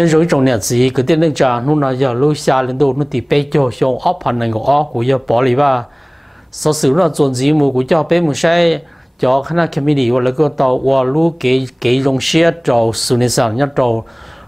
nhân rồi trong nhà gì cái tiền nên trả nó nói giờ lối xa lên đồ nó thì bé cho xong ốp phần này của ốp của giờ bỏ đi ba. Sau sự nó chuẩn gì mà của cho bé một sai cho khả năng community hoặc là cái tàu hoặc lúc cái cái dòng xe trâu xử sản nhất trâu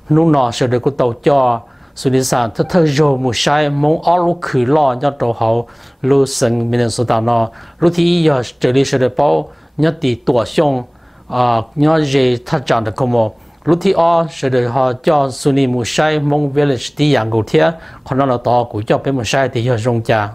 nó nó sẽ được cái tàu cho xử sản thật thật rồi một sai mong ở lúc khử lo nhất trâu hậu lúc sinh mình số tao nó lúc thì giờ trở đi sẽ được bao nhất thì tuổi xong à nhớ gì thật chẳng được không lúc thì ở sẽ được họ cho Sunni Musai Mong Village đi dạng cụ thiết còn nó là to của cho bên Musai thì họ rong cha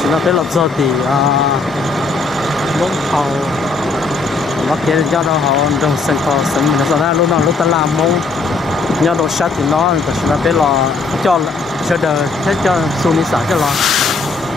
xin lỗi bên giờ thì à mong họ nó kia cho nó họ, trong sinh cỏ sinh mình nó ra lúc nào lúc ta làm mong nhớ đồ sát thì nó xin lỗi bên cho, sẽ được sẽ cho Sunni xã cho nó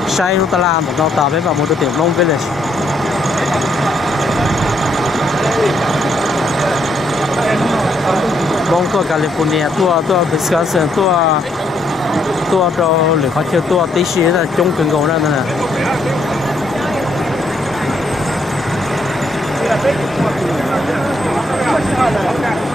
sai lúc ta làm, một đầu tàu với vào một đội tuyển Long Village Long tua California tua tua Wisconsin tua tua cho lửa phát chơi tua tí xí là chung cứng cầu ra nè Thank you.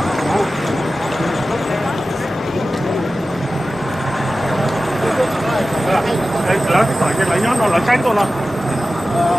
Cái cái nhón nó là là.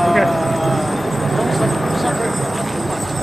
Ok.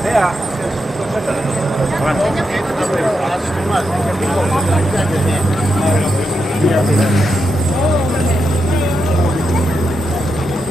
Thế à?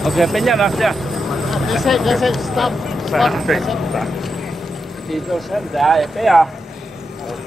Ok Just say, just say, stop. Stop. Stop. thì tôi sẽ đại bé à?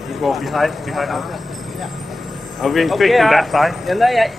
You go behind behind. I'll be Ok quick to à. that side Hiện nay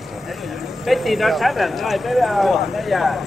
Bé thì nó sát là nói là đây là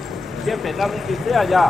chia phải năm thì thế à giờ.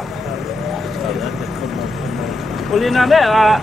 Olina đấy là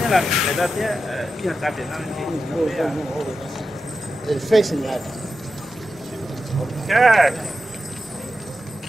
nên là người ta thế đi học tại Việt Nam thì It's facing that. okay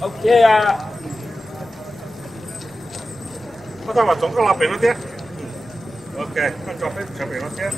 ok à có tao mà tổng có làm biển nó thế? Ok con cho phép cho biển nó thế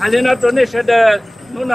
anh nên nó tôi nên sẽ được lúc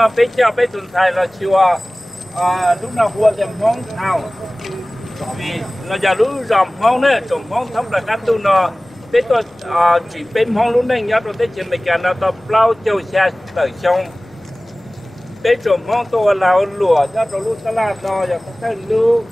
thai là chiwa à lúc nào qua dem mong thao vì là giờ lúc dòng mong nữa trồng mong thóc là cắt tu nó bé tôi à chỉ bên mong lúc này nhớ tôi tới chuyện mình cả nó tập lao châu xe tới trong bé trồng mong tôi lao lúa nhớ tôi lúc ta la đó giờ có cái lúc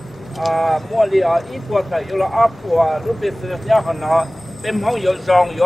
à mua li ở ít của cái yêu là áp của lúc bé sinh nhớ họ nó bé máu vô rong vô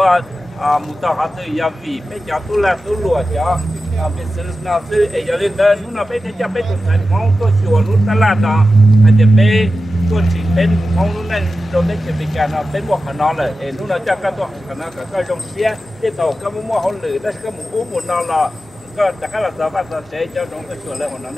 à mù tao hát từ giờ vì bé cháu tu là tu lùa cho à, à bé sư nào sư ấy giờ lên đây lúc nào bé thấy cháu bé tụt thành mong tôi chùa lúc ta là đó anh thì bé, tôi chỉ bên máu lúc này. Rồi bé chỉ bị cả nó, bé buộc cả nó rồi ấy lúc nào cháu cả tôi cả nó, cả coi trong xe cái tàu cả mua mua hậu lử đó cả mù uống một nó là có tất cả là sao bắt sao sẽ cho chúng tôi chùa lên một nó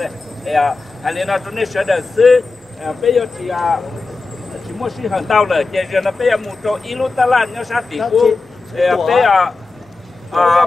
đây à anh ấy nói chúng tôi sẽ đợi sư bây giờ thì à chỉ mua sĩ hàng tao là chỉ riêng là bây một chỗ ilu ta lan nhau sát tỷ cũ bây à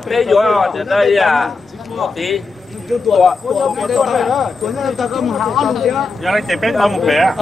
bây giờ ở đây à thì Hãy subscribe cho kênh Ghiền Mì Gõ Để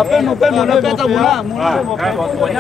không bỏ lỡ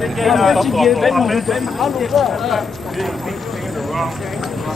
những video hấp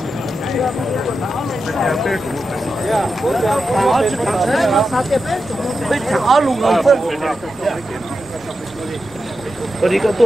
dẫn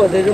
thế có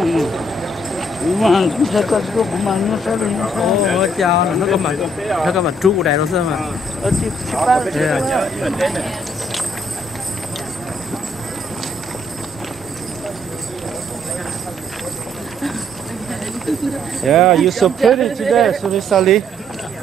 Yeah, you're so pretty today, Sunisali.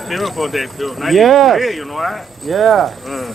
beautiful day too nice Yes. day you know what Yeah. Mm.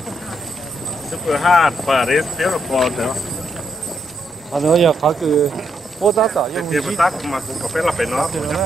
super hard but it's beautiful though À nữa giờ có cứ bố ta tạo cái cho kia mình mà tác mà cũng có phải là phải nó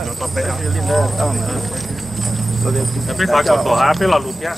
nó có phải là lên đây tao mà. cái phải phải có tổ há phải là lụt nhá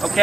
โอเ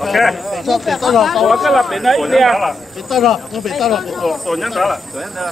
Ok. Cho bị tao rồi. Ủa cái là bị nấy đi à? Bị tao rồi, nó bị tao rồi. Tổ nhân đó là. Tổ nhân đó.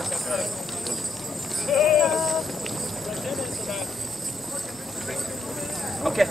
Okay.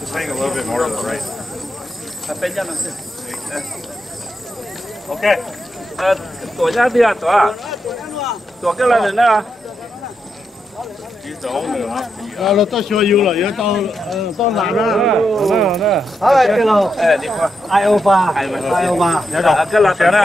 Just hang a little bit more to the right. Okay. Uh, tổ nhá đi à, tổ à? à? Tổ cái là đến đây à? 啊，那到小油了，要到呃到哪了？好的，好的，对了，哎，你看，哎欧巴，哎欧巴，你看，这那边呢，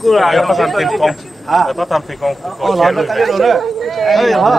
过来要发展提供，啊，发展提供，哦，老了，干了了，哎，好了，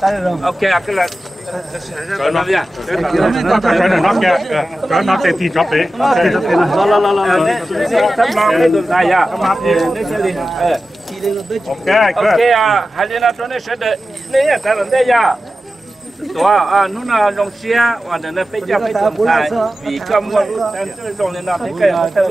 干了了，OK，这个。Cởi nó ra, cởi nó nắp ra, cởi nó tay thì chóp đấy. Lo lo lo lo. Thắp lo, đừng dài ra, thắp nắp đi, đấy sẽ đi. OK OK Okay, à, Helena donation de nè, ta lần đây ya. Tua à, nu na long xia, hoàn toàn là phải cho phải tổng tài vì công an tăng trưởng trong nền nông thế cái họ ta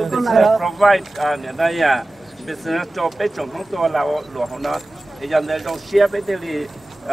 provide à nền đây à. ya. Business cho phải trồng không to là lúa họ nó. Thì giờ này long xia phải đi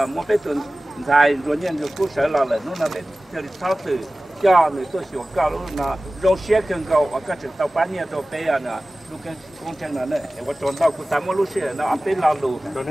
một cái tuần dài rồi nhân được cơ sở là là nu na phải đi sau từ 家呢做小家路呢，肉些更高，我感觉到半年都白呀呢。lúc cái con chân là này, tôi chọn tao cũng tám mươi lúc xe áp bên là lù, tôi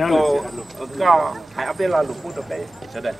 cao áp bên là lù cũng được đấy, sẽ đây.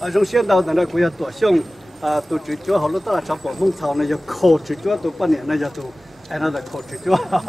ở trong xe đâu nó cũng là tổ xong, à tổ chức chúa họ lúc đó là trong này giờ khổ chức chúa tổ ban giờ tổ anh nó là khổ chức chúa họ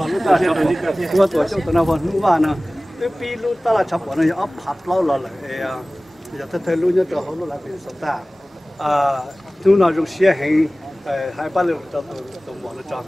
xong tổ nào còn mua vào nè, cái pi lúc đó là này áp hạt lâu là lại giờ thay thay lúc nhớ tổ họ lúc là bị sốt ta à tu nào trong xe hình hai ba lần cho tổ tổ bộ nó chọn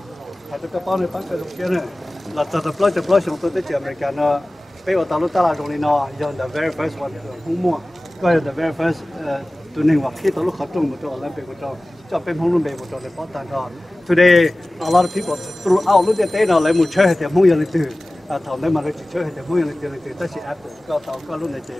hai cái bao này bán cái trong xe này là tập tập lo tập lo xong tôi tới chơi American nó bây giờ tao lúc đó là trong này nó giờ the very first one không mua coi là the very first uh, tụi mình hoặc khi tao lúc khởi trung một chỗ Olympic một chỗ cho bên hông lumbe một chỗ để bắt tan đó today a lot of people throughout lúc đấy nó lấy một chơi thì không yên từ à thằng đấy mà lấy chơi thì không yên từ từ tất cả Apple có tao có lúc này thì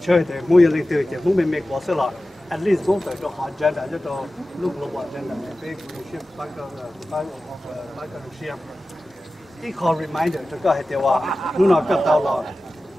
chơi thì không yên từ thì không bên mấy quá sợ là at least go to the agenda cho to lúc lúc agenda này cái leadership bắt cái bắt bắt cái leadership cái call reminder cho cái hệ tiêu hóa lúc nào cái tao lo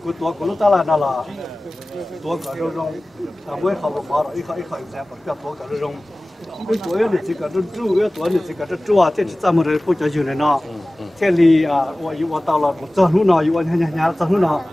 của tôi của lúc ta là nó là tôi cả đôi rong à với học được bao rồi ít ít khỏi xem cái tôi cả đôi rong cái tuổi này chỉ cả đôi tru cái tuổi này chỉ cả đôi tru à thế chỉ tạm một đời phụ trợ dùng này nó thế thì à và yêu tao là một tuần lúc nào yêu anh nhà nhà tuần lúc nào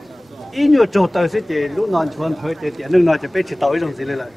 ít nhiều chỗ tới sẽ chỉ lúc nào chuẩn thời chỉ tiền lúc nào chỉ biết chỉ tao ấy rong gì lại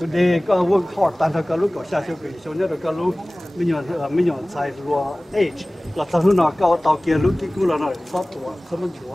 Today, I work hard. Tan thằng lúc gọi xa siêu kỳ, cho nên là lúc mình nhận mình nhận sai lúa age là thằng lúc nào cao tàu kia lúc kia cũng là nói phát tuổi, không biết chúa.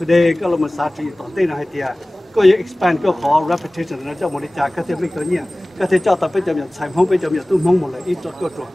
Today, các là mình sát trị toàn tên là hai tia. Có những expand có khó repetition là cho một đi trả các thiết bị có nhiều. Các thiết cho tập bây giờ nhận sai không bây giờ nhận tôi mong một lời ít cho cơ chuột.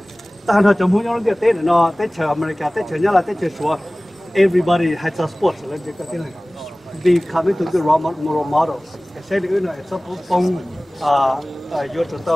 Tan thằng chấm hông nhau cái tên là nó tên chờ America, tên chờ nhau là tên chờ chúa. Everybody has a sport. Là cái tên này. Becoming to the role models. take the unit so pong uh your to to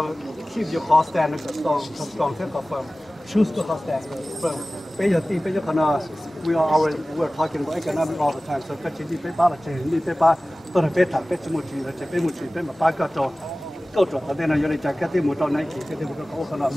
keep your cost stand the strong the strong set of firm choose to cost stand firm pay your team pay your kana we are our we are talking about economic all the time. So ka chi pay ba la chi ni pay ba to na pay ta pay chi mo chi la chi pay mo chi pay ma pa ka to to to and then you like ka ti mo to nai ki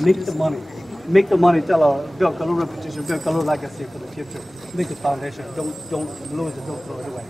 make the money. Make the money tell a build a little reputation, build a little legacy for the future. Make the foundation. Don't don't lose it don't throw it away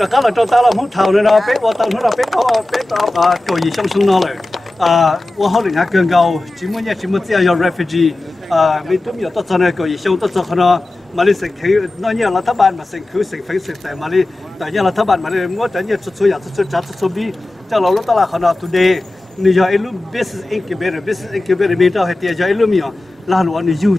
cho cá là cho ta là muốn thầu nên nó bé qua tao nó là bé có bé tao à cầu gì xong xong nó rồi à qua họ định cường gầu, chỉ muốn nhà chỉ muốn tiêu your refugee. À mình tụi nhiều tao cho này cầu gì xong tao cho nó. Mà đi sinh khí nó nhiều là tháp bạn mà sinh khí sinh phế sinh tài mà đi tại nhiều là tháp bạn mà đi mua tại nhiều chút số nhà chút số chát chút số đi cho lâu lâu ta là họ nó today nị giờ elu business incubator business incubator mình đâu hết tiền giờ elu mình là nó nị yêu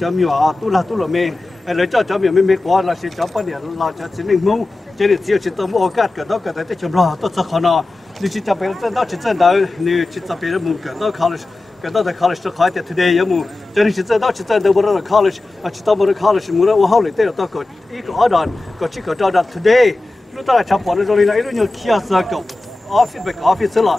cho mình à tu là tu là mình lấy cho cháu mình mới qua là chỉ cháu bao nhiêu là cháu chỉ mình mông chỉ để chỉ chỉ tôi mua gạt cái đó cái đấy tôi chấm lo tôi sẽ khó nó nếu chỉ cháu bây giờ đó chỉ chân đầu nếu chỉ cháu bây giờ mông cái đó college cái đó là college tôi khai từ đây em mông chỉ để chỉ chân đó chỉ chân đầu bữa đó college à chỉ tôi bữa college mua đó hậu lại tôi tôi có ít có ở đó có chỉ có đó đó today lúc ta là cháu bỏ nó rồi là ít nhiều kia sao cậu office back office là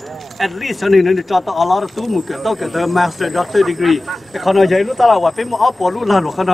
at least anh nên cho ta lot of tu mục cái đó cái master doctor degree cái con này dạy lúc ta là phải mua áp bỏ lúc là lúc con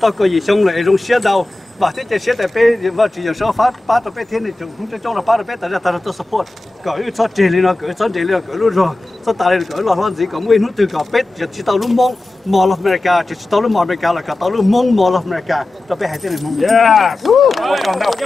到个以上来一种写到，把这些写在被我只有说发八到白天的就我们就装了八到白，大家大家都 support，搞一撮这里呢，搞一撮这里呢，搞路上，这大里搞老汉子搞每天都搞白，就去到路忙，忙了没干，就去到路忙没干了，搞到路忙忙了没干，这白还在那忙。Yes，我讲到，我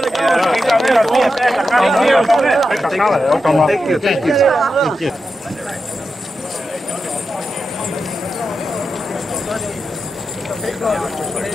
讲到，Thank you，Thank you，Thank you。Thank you.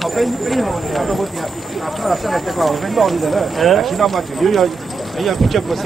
頭先呢行有到冇事啊？啊，真係真係直流，邊度嚟咧？係先啱啊，條料有，你有幾隻個聲？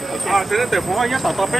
them. Okay. Uh, didn't they? Why yes, I thought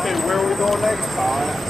Okay, where we go next? Uh,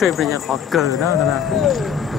trip này họ cờ đó nè.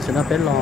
Cho nó phải lo.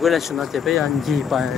Với lại chúng nó chỉ bây ăn ờ, gì bài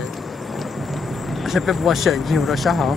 sẽ biết qua sợi nhiều rồi sao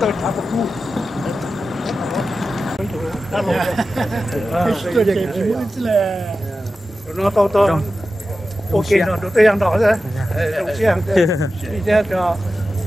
tôi thả một khu. Nó to to. Ok nó đối tượng đó rồi đồng xe. Đi ra cho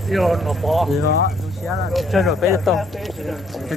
yêu nó bỏ. Đó chân rồi bé to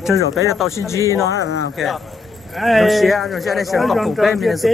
chân rồi bé to xin chi nó. Ok. Đồng xe đồng xe này sẽ tập cùng bé mình sẽ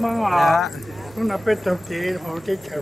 mà nó là bé tập kỹ họ cái chơi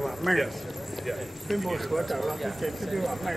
vào mày bé mua sữa trở lại cái chơi cái đi vào mày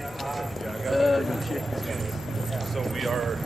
So we are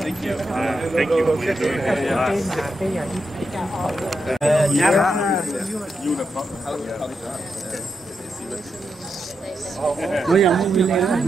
Thank you. Uh, thank you. We enjoyed it. Bây giờ mua lên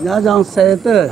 nhớ rằng xe tơ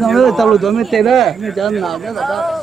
nó nói tao lụt đối với tê đó mới cho nào đó là đó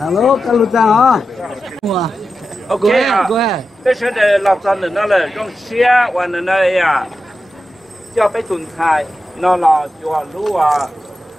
Hello, các lụt ra hả? Ok, ok. Thế sẽ để làm sao nữa là con xe và nữa là à, cho phải tuần khai nó là chùa lũ à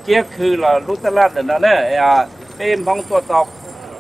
kia khư là lũ ta la nó nè. À bên bóng tua tộc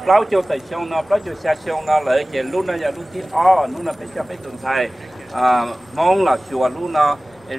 plau cho tài xong nó plau cho xa xong nó lại chỉ lũ nó là lũ tí o lũ nó phải cho phải tuần thầy. À mong là chùa lũ nó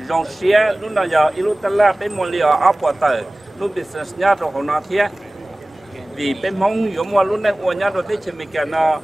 rong xía lũ nó giờ lũ ta la bên mồi liều áo bò tờ lũ bị sờ nhát rồi họ nó thiệt vì bên mong yếu mua lũ này uống nhát rồi thế chỉ mình cái nó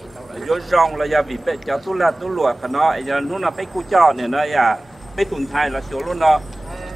yếu rong là giờ vì bên cho tu la tu lùa cái nó giờ lũ nó phải cú cho nên nó giờ à, bên tuần thầy là chùa lũ nó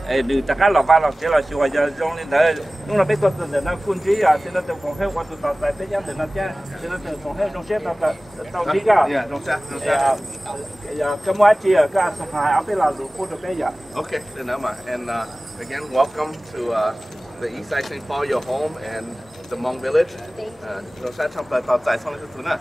đừng tất cả là ba là sẽ là số giờ rong lên đấy lúc nào bên tuần tuần nó phun trí à sẽ nó từ phòng hết qua từ tàu tại bên nhà từ nó cha sẽ nó từ phòng hết rong xếp tàu tàu trí cả Yeah, no sir, no sir. giờ cái mua chi ở cái sập hải ở bên là đủ phun được bây giờ Okay, then Emma. And uh, again, welcome to uh, the East Side St. Paul, your home, and the Hmong village. Uh, no sir, trong bài tàu tại xong thứ này.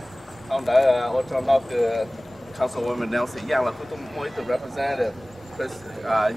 Ông đã ở trong đó cái Councilwoman Nelson Yang là cũng mỗi từ representative plus à,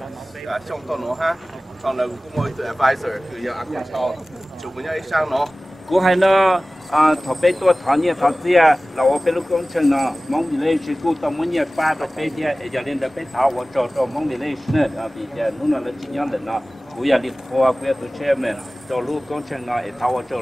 à, trong tuần nó ha còn là cũng mời tụi advisor cứ giờ ăn cơm cho. Chủ muốn ấy sang nó. Cũng hay nó à thọ bé tua thọ nhẹ thọ tia, là ở bên lúc công trình nó. Mong gì lên chỉ cụ tao muốn nhẹ ba thọ bé tia giờ lên được bé thọ ở chỗ chỗ mong gì lên nữa à vì giờ lúc nào là chỉ nhớ được nó cũng giờ đi qua qua tụ chơi mình cho lúc công trình nó để thảo và trò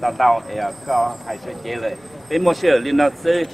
đào đào để có hay sẽ chế lại. Bên một sự liên nó sẽ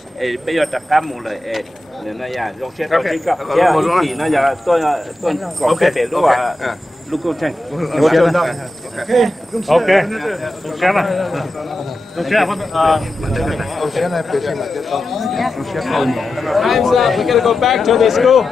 bây giờ tất cả một lại nên nó ya trong xe tao chỉ có ya thì nó giờ tôi tôi có cái bể lúc à lúc công trình. Ok. Đúng xe này. Đúng xe vẫn à Time's up. We gotta go back to the school.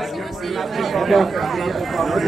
Hey,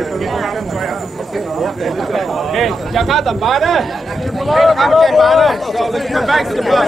y'all got Jakarta by? So let's come back to the bus.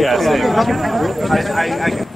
Yeah, same. I, I, I.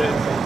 呀，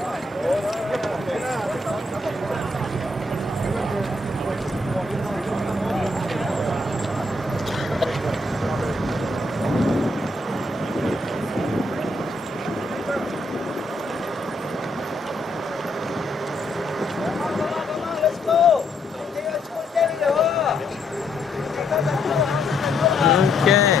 Okay.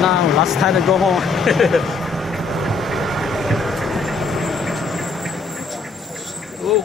Now, last time to go home.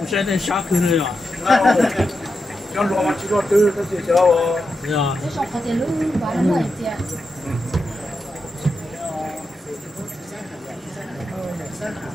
cũng sẽ nên sát cứ nữa cho lúa mà chỉ có tư cái gì cho dạ ừ.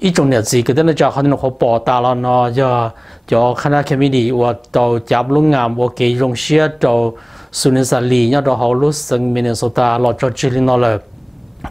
一种日子，佢哋咧就可能好博大啦，喏，就就看下 committee 我到加入啱我嘅用些到苏尼萨里，然后好路生明年所打落咗治理嗱咧。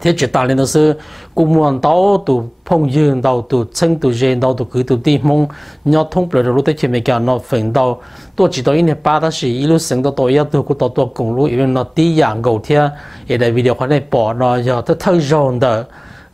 thế chỉ ta lên đó sư cũng muốn tàu tụ phong dương tàu, tụ chân, tụ gen tàu, tụ cứ tụ đi mong nhớ thông bờ rồi tới khi mình kia nó phèn tàu. Tôi chỉ tới này ba đó là ilu sinh đó tôi yêu tụ cũng tàu tôi cùng lúc even nó đi dạng gầu thia. Ở đây video khoan này bỏ nó, giờ tôi thấy rồi đó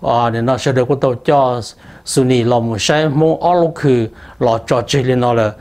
à nên nó sẽ được của tôi cho suni lòng sẽ mong ở lúc cứ lo cho chơi lên nó là.